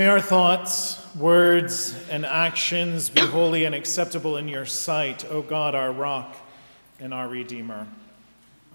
May our thoughts, words, and actions be holy and acceptable in your sight, O God, our rock and our Redeemer.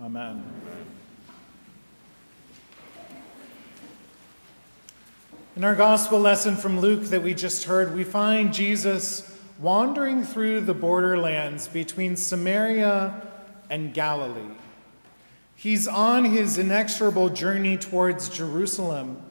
Amen. In our gospel lesson from Luke that we just heard, we find Jesus wandering through the borderlands between Samaria and Galilee. He's on his inexorable journey towards Jerusalem,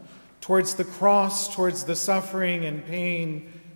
towards the cross, towards the suffering and pain,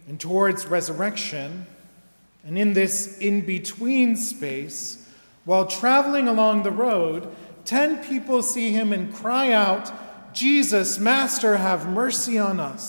and towards resurrection. And in this in between space, while traveling along the road, ten people see him and cry out, Jesus, Master, have mercy on us.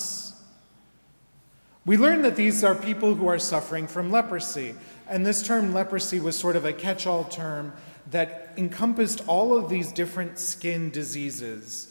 We learn that these are people who are suffering from leprosy. And this term leprosy was sort of a catch all term that encompassed all of these different skin diseases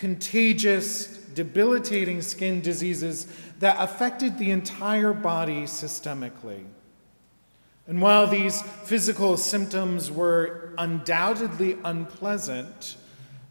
contagious, debilitating skin diseases that affected the entire body systemically. And while these physical symptoms were undoubtedly unpleasant,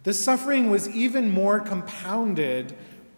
the suffering was even more compounded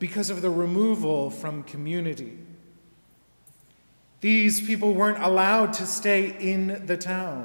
because of the removal from community. These people weren't allowed to stay in the town.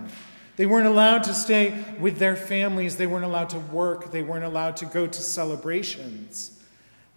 They weren't allowed to stay with their families. They weren't allowed to work. They weren't allowed to go to celebrations.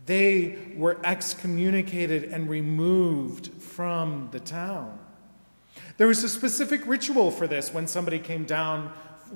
They were excommunicated and removed from the town. There was a specific ritual for this when somebody came down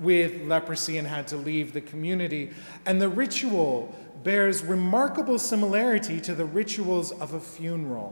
with leprosy and had to leave the community. And the ritual bears remarkable similarity to the rituals of a funeral.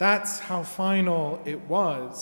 That's how final it was.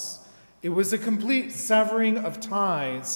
It was a complete severing of ties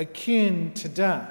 akin to death.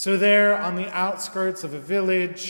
So, there on the outskirts of a village,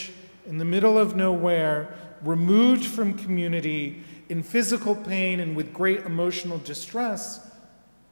in the middle of nowhere, removed from community, in physical pain and with great emotional distress,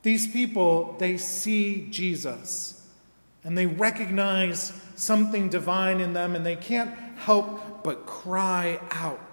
these people, they see Jesus. And they recognize something divine in them, and they can't help but cry out.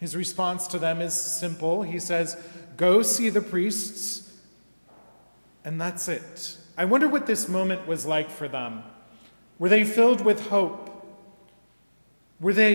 His response to them is simple. He says, Go see the priests, and that's it. I wonder what this moment was like for them. Were they filled with hope? Were they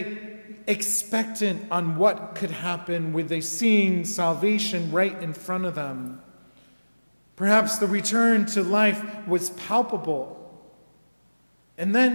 expectant on what could happen? Were they seeing salvation right in front of them? Perhaps the return to life was palpable. And then,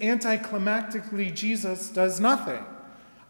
anticlimactically, Jesus does nothing.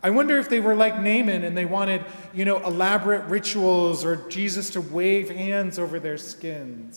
I wonder if they were like Naaman and they wanted, you know, elaborate rituals or Jesus to wave hands over their skins.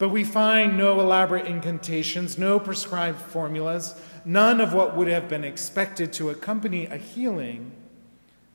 But we find no elaborate incantations, no prescribed formulas, none of what would have been expected to accompany a healing.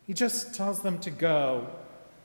He just tells them to go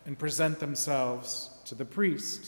and present themselves to the priest.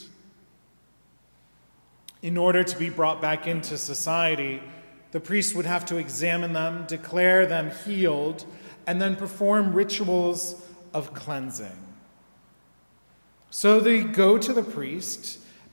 In order to be brought back into society, the priest would have to examine them, declare them healed, and then perform rituals of cleansing. So they go to the priest,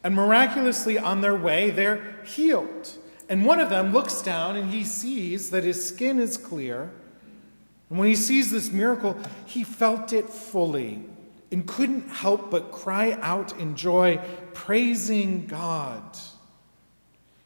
and miraculously on their way, they're healed. And one of them looks down and he sees that his skin is clear. And when he sees this miracle, he felt it fully and couldn't help but cry out in joy, praising God.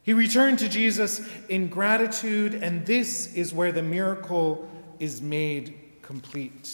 He returned to Jesus in gratitude, and this is where the miracle is made complete.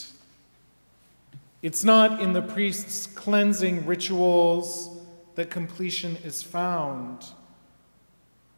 It's not in the priest's cleansing rituals that completion is found.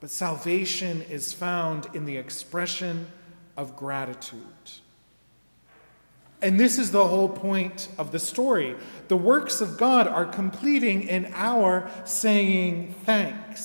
The salvation is found in the expression of gratitude. And this is the whole point of the story. The works of God are completing in our saying thanks.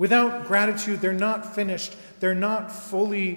Without gratitude, they're not finished, they're not fully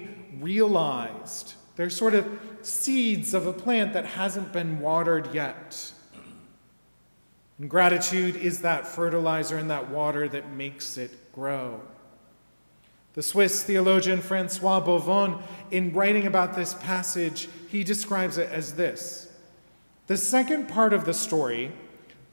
realized. They're sort of seeds of a plant that hasn't been watered yet. And gratitude is that fertilizer and that water that makes it grow. The Swiss theologian Francois Bovon, in writing about this passage, he describes it as this The second part of the story,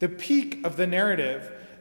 the peak of the narrative,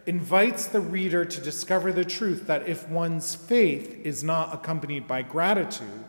invites the reader to discover the truth that if one's faith is not accompanied by gratitude,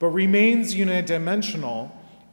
but remains unidimensional,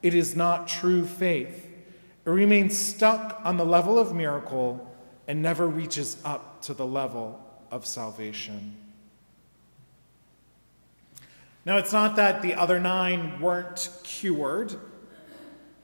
it is not true faith. It remains stuck on the level of miracle and never reaches up to the level of salvation. No, it's not that the other nine weren't cured.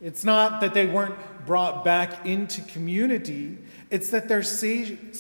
It's not that they weren't brought back into community. It's that their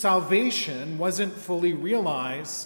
salvation wasn't fully realized.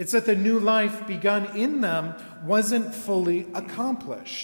It's that the new life begun in them wasn't fully accomplished.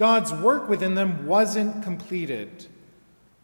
God's work within them wasn't completed.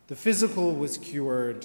The physical was cured,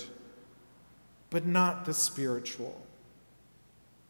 but not the spiritual.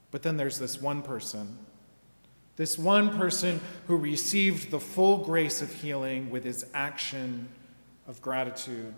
But then there's this one person, this one person who received the full grace of healing with his action of gratitude.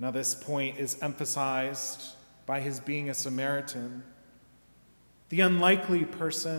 Now, this point is emphasized by his being a Samaritan. The unlikely person,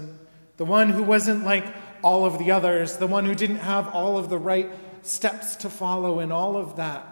the one who wasn't like all of the others, the one who didn't have all of the right steps to follow and all of that.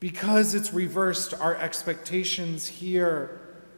Because it's reversed our expectations here,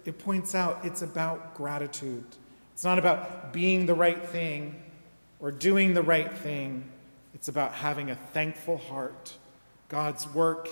it points out it's about gratitude. It's not about being the right thing or doing the right thing. It's about having a thankful heart. God's work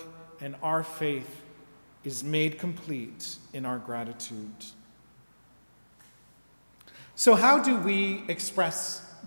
and our faith is made complete in our gratitude. So, how do we express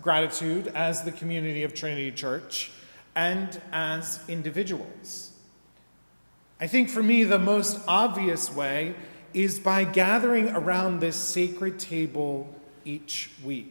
gratitude as the community of Trinity Church and as individuals? I think for me, the most obvious way is by gathering around this sacred table each week.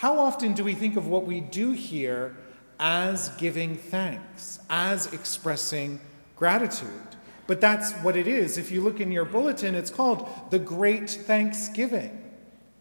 How often do we think of what we do here as giving thanks, as expressing gratitude? But that's what it is. If you look in your bulletin, it's called the Great Thanksgiving.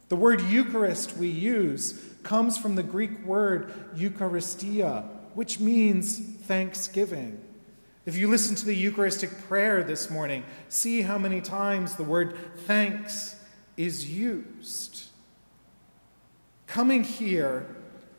The word Eucharist we use comes from the Greek word Eucharistia, which means thanksgiving. If you listen to the Eucharistic prayer this morning, see how many times the word thanks is used. Coming here,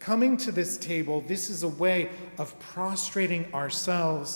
coming to this table, this is a way of prostrating ourselves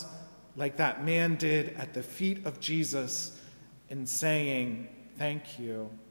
like that man did at the feet of Jesus and saying, Thank you.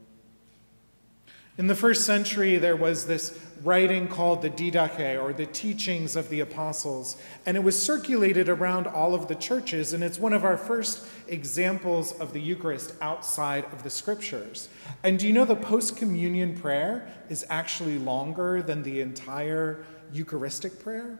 In the first century, there was this writing called the Didache, or the Teachings of the Apostles, and it was circulated around all of the churches, and it's one of our first examples of the Eucharist outside of the Scriptures. And do you know the post communion prayer is actually longer than the entire Eucharistic prayer?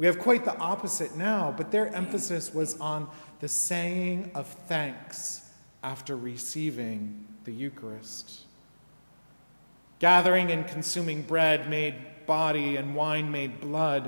We have quite the opposite now, but their emphasis was on the saying of thanks Gathering and consuming bread made body and wine made blood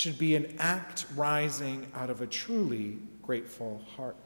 should be an act rising out of a truly grateful heart.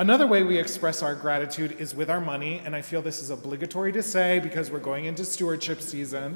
Another way we express our gratitude is with our money, and I feel this is obligatory to say because we're going into stewardship season.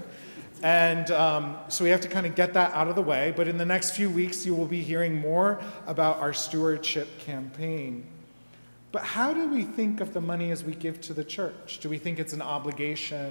And um, so we have to kind of get that out of the way. But in the next few weeks, you will be hearing more about our stewardship campaign. But how do we think of the money as we give to the church? Do we think it's an obligation?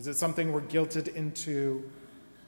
Is it something we're guilted into?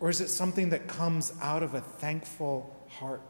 Or is it something that comes out of a thankful heart?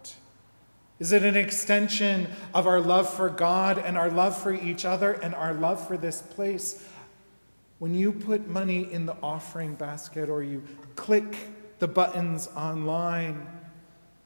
Is it an extension of our love for God and our love for each other and our love for this place? When you put money in the offering basket or you click the buttons online,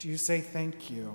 do you say thank you?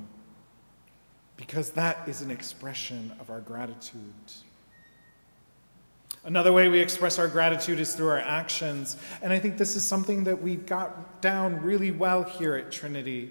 Because that is an expression of our gratitude. Another way we express our gratitude is through our actions. And I think this is something that we've got down really well here at Trinity.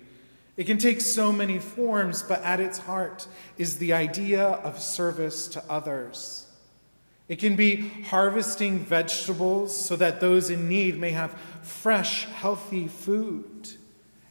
It can take so many forms, but at its heart is the idea of service to others. It can be harvesting vegetables so that those in need may have fresh, healthy food.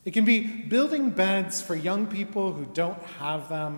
It can be building beds for young people who don't have them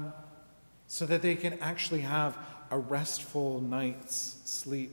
so that they can actually have a restful night's sleep.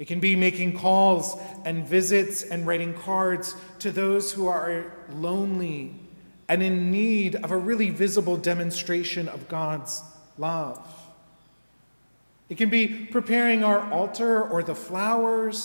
It can be making calls and visits and writing cards to those who are lonely and in need of a really visible demonstration of God's love. It can be preparing our altar or the flowers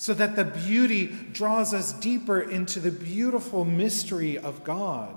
so that the beauty draws us deeper into the beautiful mystery of God.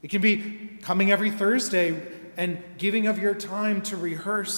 It can be coming every Thursday and giving of your time to rehearse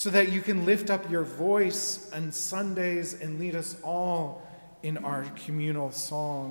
so that you can lift up your voice on Sundays and lead us all in our communal song.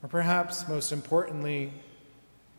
And perhaps most importantly,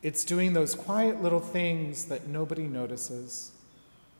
It's doing those quiet little things that nobody notices,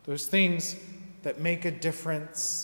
those things that make a difference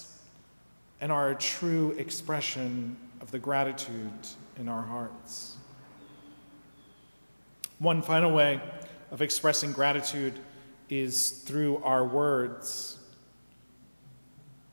and are a true expression of the gratitude in our hearts. One final way of expressing gratitude is through our words.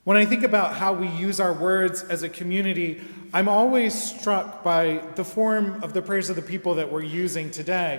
When I think about how we use our words as a community, I'm always struck by the form of the praise of the people that we're using today,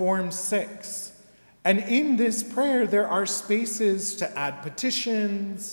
Form 6. And in this prayer, there are spaces to add petitions,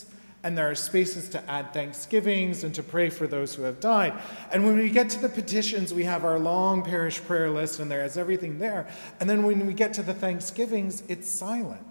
and there are spaces to add thanksgivings and to pray for those who have died. And when we get to the petitions, we have our long parish prayer list, and there's everything there. And then when we get to the thanksgivings, it's silent.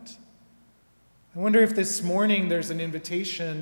I wonder if this morning there's an invitation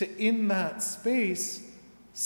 to, in that space,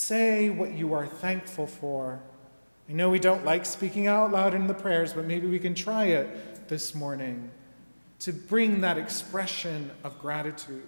say what you are thankful for. I know we don't like speaking out loud in the prayers, but maybe we can try it this morning to bring that expression of gratitude.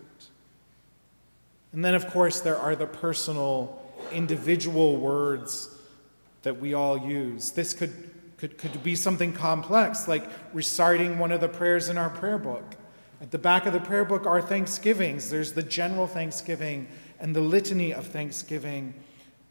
And then, of course, there are the personal, individual words that we all use. This could, could, could be something complex, like reciting one of the prayers in our prayer book. At the back of the prayer book are thanksgivings. There's the general thanksgiving and the litany of thanksgiving.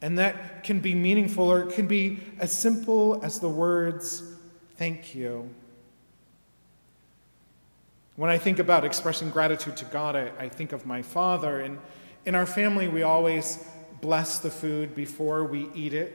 And that can be meaningful or it can be as simple as the words, thank you. When I think about expressing gratitude to God, I, I think of my father. And in our family, we always bless the food before we eat it.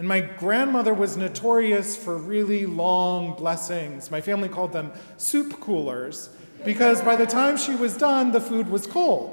And my grandmother was notorious for really long blessings. My family called them soup coolers because by the time she was done, the food was cold.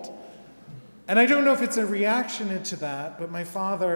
And I don't know if it's a reaction to that, but my father,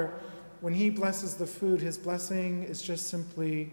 when he blesses the food, his blessing is just simply,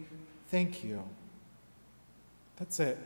thank you. That's it.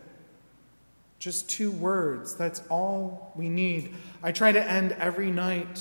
Just two words. That's all we need. I try to end every night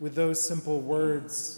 with those simple words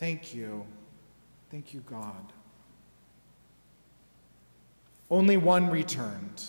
Thank you. Thank you, God. Only one returned.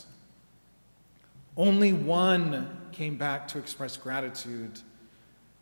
Only one came back to express gratitude,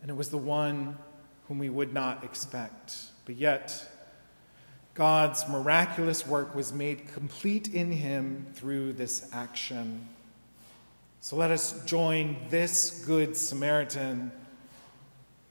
and it was the one whom we would not expect. But yet, God's miraculous work was made complete in him through this action. So let us join this Good Samaritan.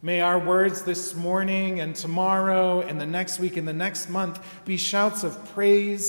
May our words this morning and tomorrow and the next week and the next month be shouts of praise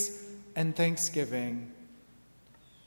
and thanksgiving.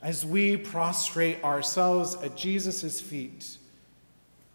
As we prostrate ourselves at Jesus' feet,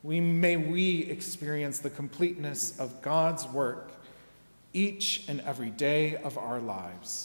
we may we experience the completeness of God's work each and every day of our lives.